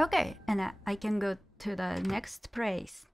Okay, and I, can go to the next place.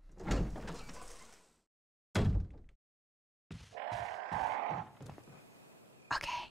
Okay.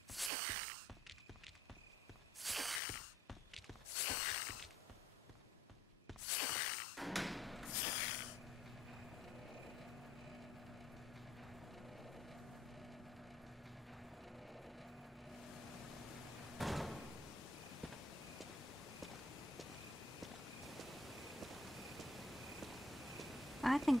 I think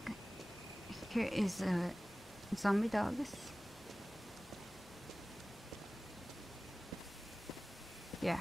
here is a zombie dogs. Yeah.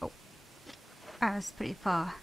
Oh, I was pretty far.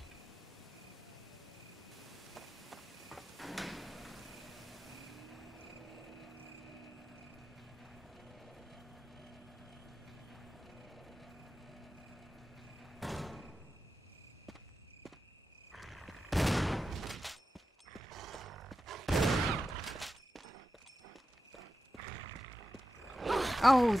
Oh.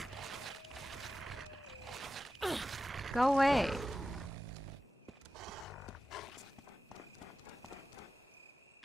Go away.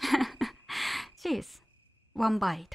Jeez. One bite.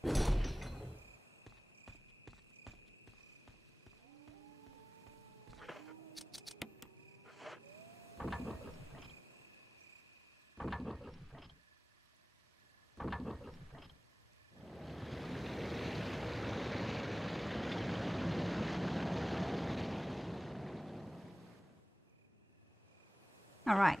All right.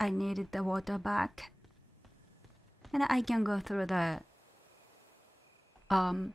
I needed the water back. And I can go through the um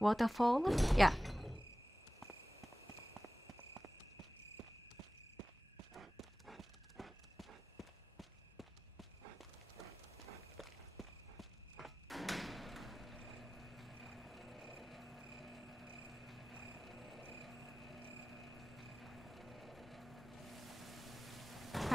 waterfall. Yeah.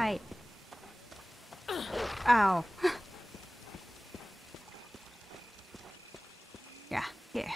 Hi. Ow. yeah, yeah.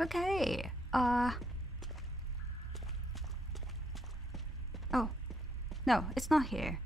Okay. Uh. Oh. No, it's not here.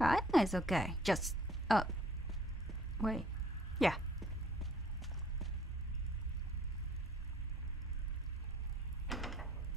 I think it's okay. Just. Uh. Wait. Yeah.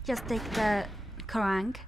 Just take the crank.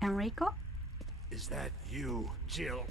And Enrico. Is that you, Jill?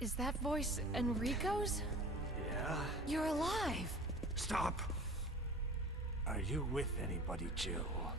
Is that voice Enrico's? Yeah? You're alive! Stop! Are you with anybody, Jill?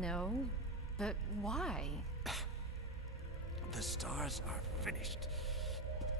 No, but why? The stars are finished.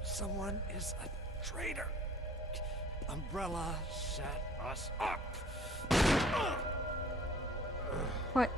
Someone is a traitor. Umbrella set us up. What?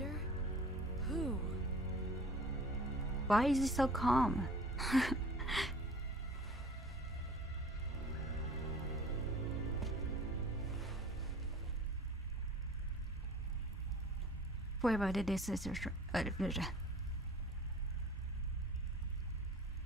leader? Who? Why is he so calm? Where about it is this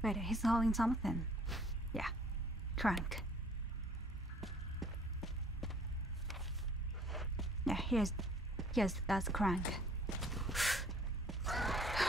Wait, he's holding something. Yeah. Trunk. Yeah, here's yes, that's crank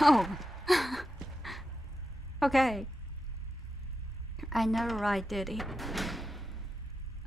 oh. okay. I never write did it.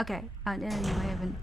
Okay, uh, I didn't even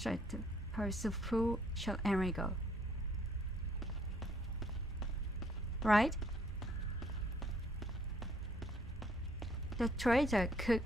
try to pursue show Enrico. Right? The traitor could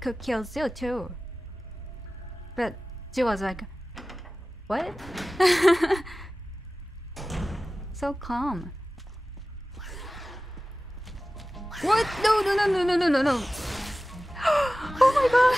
could kill Zil too. But she was like, what? so calm. What? No, no, no, no, no, no, no, no. oh my god.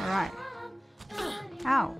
Alright. Ow.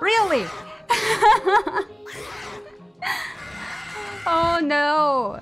Really? oh no.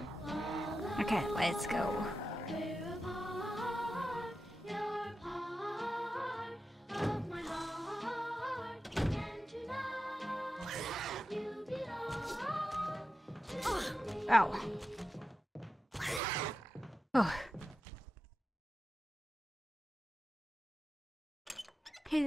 Okay, let's go.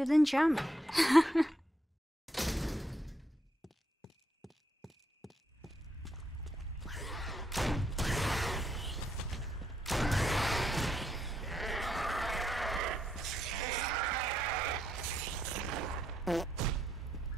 Didn't jump.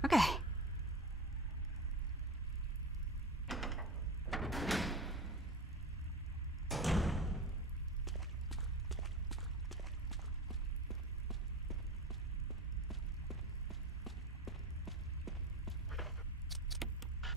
okay.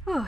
Whew.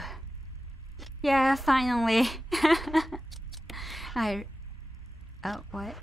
Yeah, finally. I. Oh, what?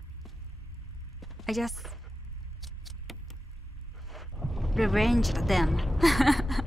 I just. Revenged them.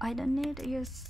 I don't need to use...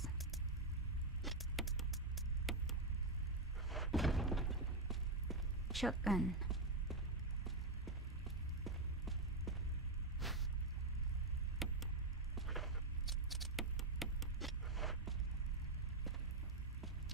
Shotgun.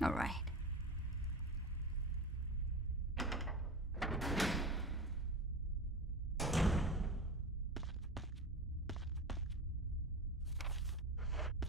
Alright.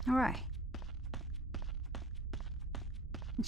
Alright.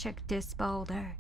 Check this boulder.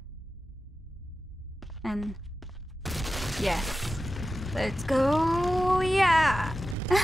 And yes. Let's go. Yeah.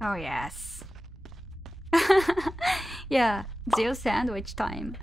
oh yes. yeah, zero sandwich time.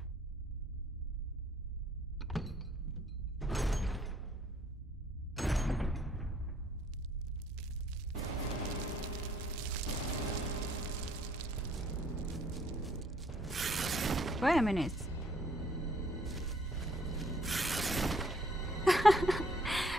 Wait a minute.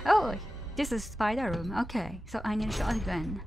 oh, this is spider room. Okay, so I need shotgun.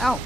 Oh.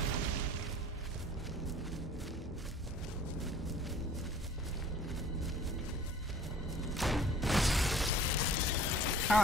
All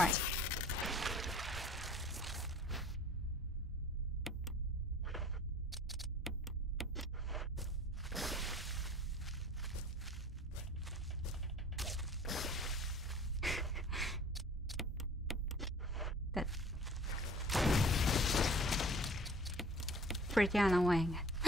pretty annoying.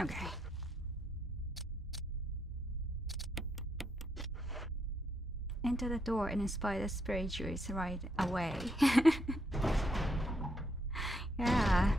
okay. Enter the door and inspire the spirit juice right away. yeah.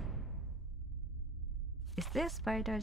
Is this spider?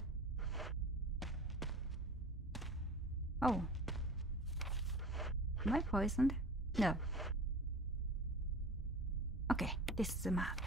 Oh. Am I poisoned? No. This map.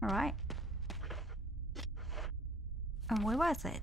Alright. And where was it?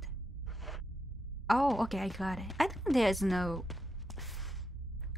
Oh, okay, I got it. I think there's no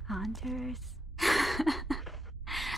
hunters.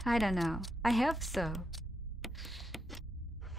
I don't know. I hope so.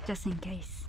Just in case.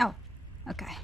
Oh, okay.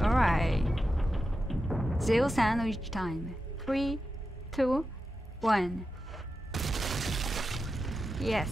Alright. Zero sandwich time. Three, two, one. Yes.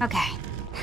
Okay.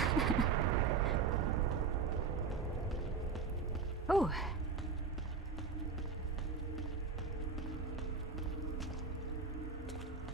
oh.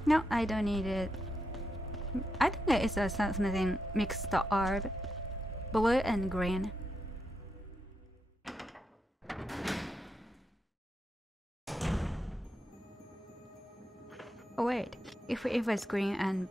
No, I don't need it. I think it's a something mixed art. Blue and green. If, it's green and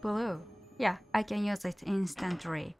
blue, yeah, I can use it instantly.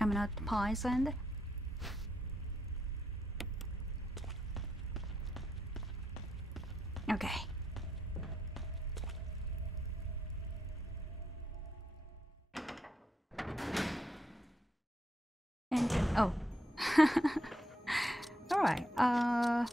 I'm not poisoned. Okay. And oh. All right. Uh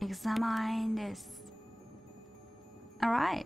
examine this. All right.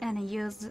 And use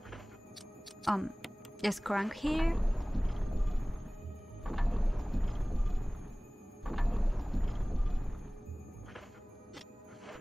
um this crank here.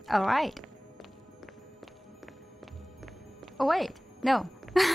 All wait, no. it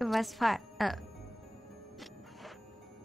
was fast. Uh,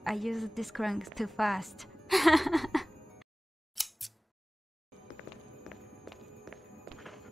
I used this crank too fast.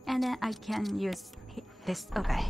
and then I can use this. Okay.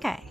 Okay.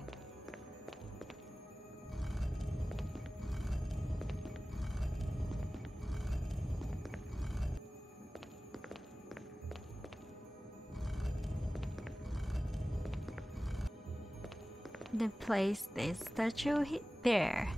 Then place this statue he- there.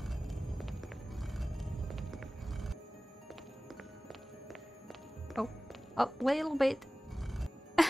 Oh, oh a little bit.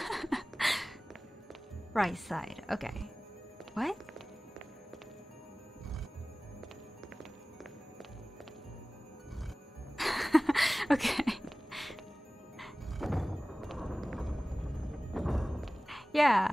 right side. Okay.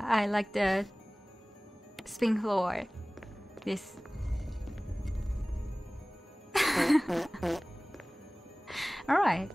I like the spin floor. This. Alright.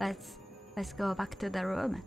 Let's Let's go back to the room.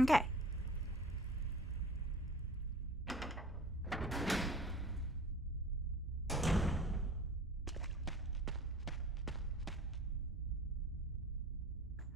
Okay.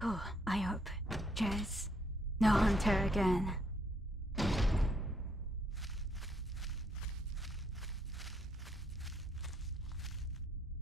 Oh, I hope. Jess. No hunter again.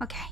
Okay.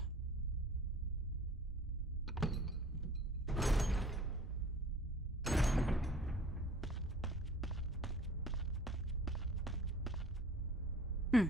Hmm.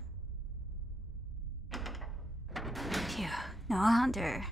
Phew, no.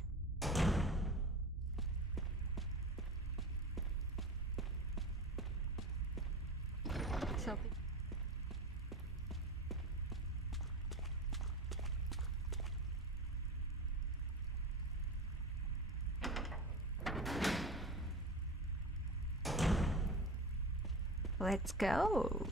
Let's go.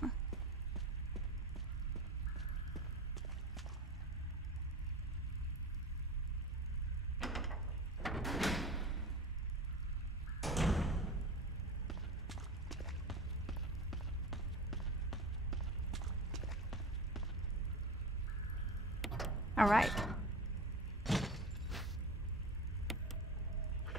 All right.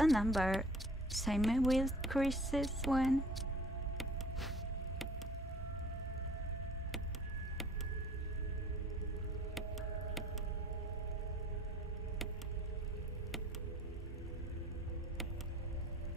The number same with Chris's one?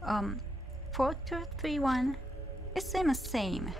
Um, four two three one. It seems same.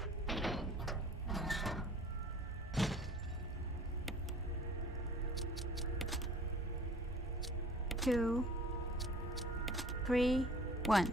Three, one.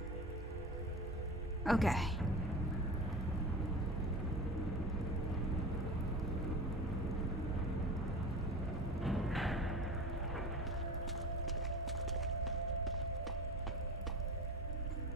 Okay.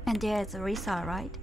And there's Risa, right?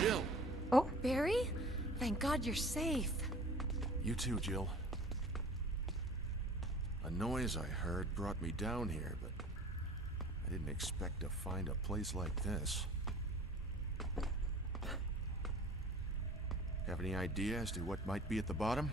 Jill! Oh, Barry? Thank God you're safe. You too, Jill. A noise I heard brought me down here, but I didn't expect to find a place like this. Have any idea as to what might be at the bottom?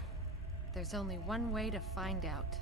There's only one way to find out.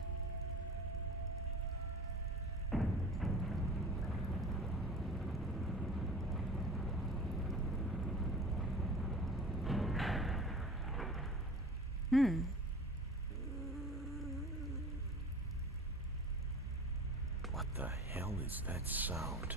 Sound?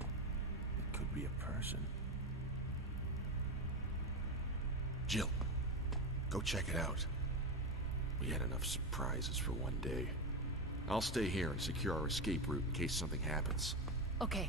It could be a person. Jill, go check it out. We had enough surprises for one day. I'll stay here and secure our escape route in case something happens. Okay.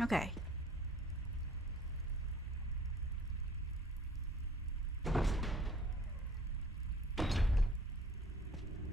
Okay.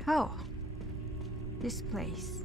Oh. This place.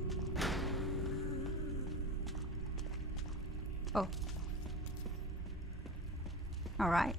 Oh. Alright.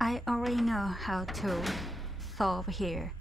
I already know how to solve here.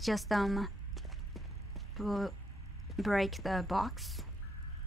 Just um break the box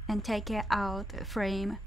and take it out frame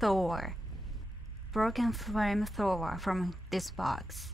Thor. Broken frame Thor from this box.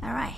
Alright.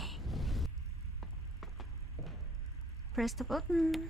Press the button.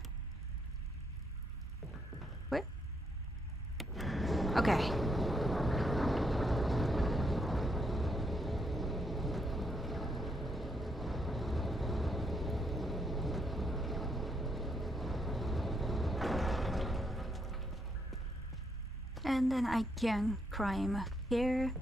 Young crime here.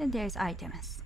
And there's items.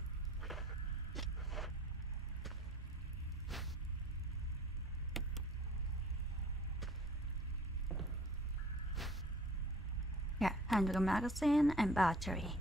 Yeah, handle magazine and battery.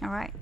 Alright.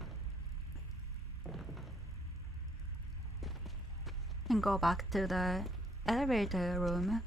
And go back to the elevator room.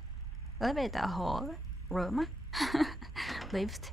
Elevator hall room. Lift.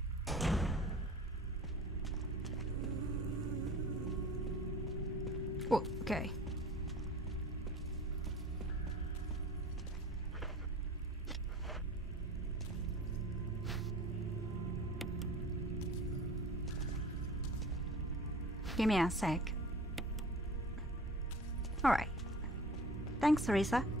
Thanks,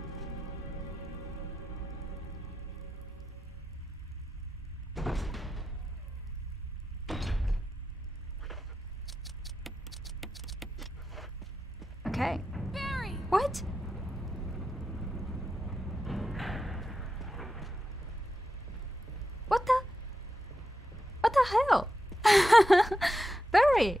the hell? Barry!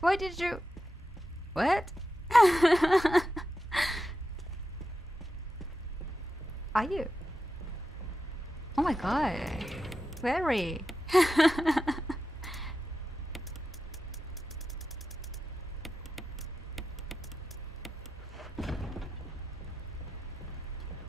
Why did you. What? Are you? Oh my god. Barry.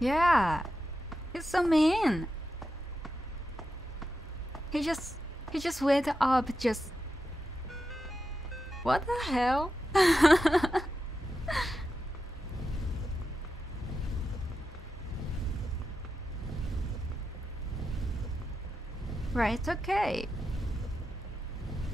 Yeah, so mean. He just he just went up just What the hell? right, okay.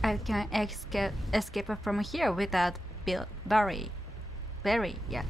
I can escape escape from here without Bill Barry. Barry, yeah.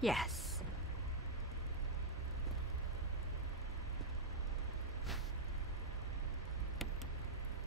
Yes.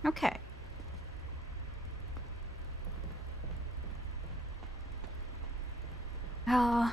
Okay. Uh,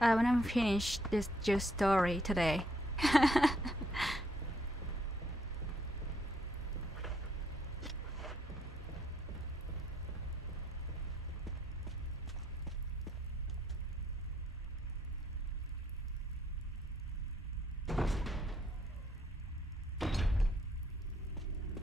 I want to finish this juice story today.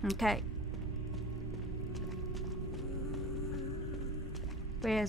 Okay.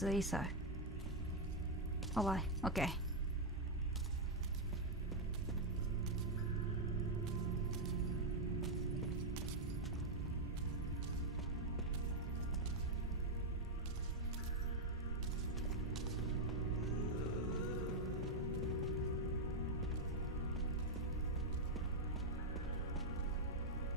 Where's Lisa? Oh, why? Okay.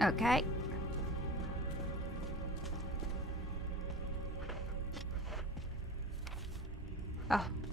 Okay.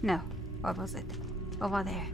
No. What was it? Over there.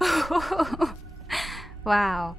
wow.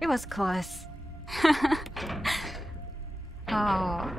It was close. oh.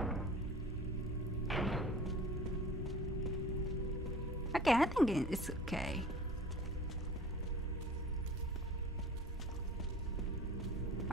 Okay, I think it's okay.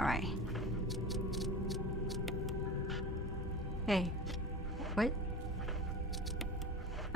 Alright. Hey. What?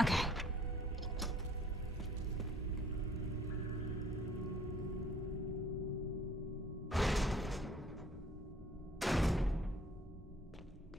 Okay.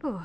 Ooh.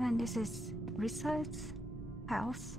And this is Richard's house.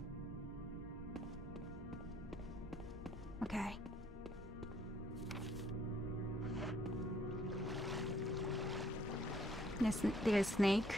There's, there's snake.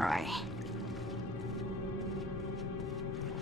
Alright.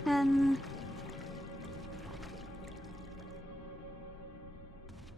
And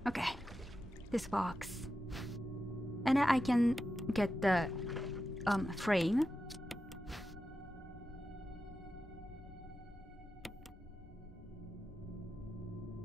okay, this box, and then I can get the um frame.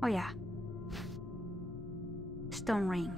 Oh yeah, stone ring.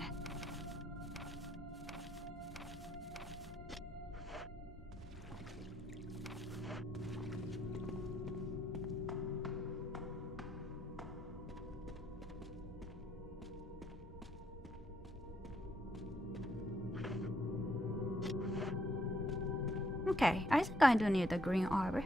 Okay, I think I do need a green arbor.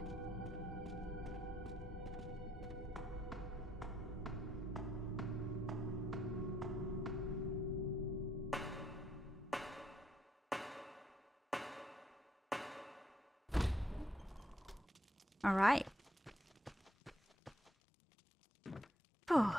Oh.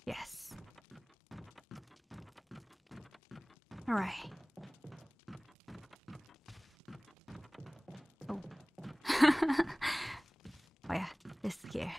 yes. All right. Oh. oh yeah, this here.